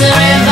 There's a